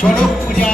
চড়ক পূজা,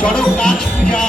চড়ক নাচ পূজা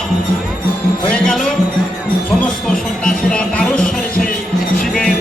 হয়ে গেল। সমস্ত সন্ন্যাসীরা তারস্বরে সেই শিবের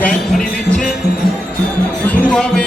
জয়ধ্বনি দিচ্ছে শুরু হবে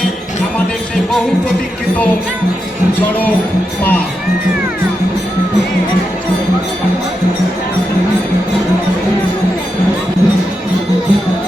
আমাদের সেই বহু প্রতীক্ষিত চড়ক পা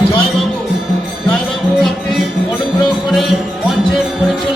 জয়বাবু জয়বাবু আপনি অনুগ্রহ করে মঞ্চের পরিচয়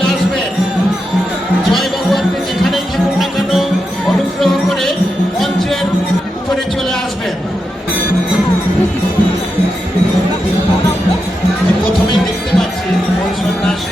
છે.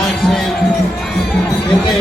આ છે. એટલે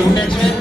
ઉઠે છે.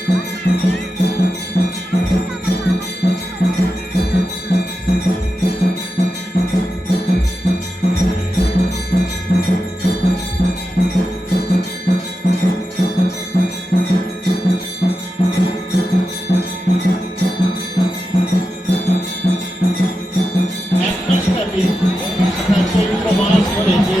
চৈত্র মাস যে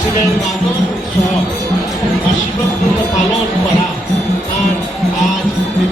শিবের উৎসব বা পালন করা তার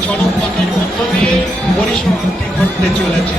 চড়ক পাতার মধ্য দিয়ে পরিসমাপ্তি ঘটতে চলেছে।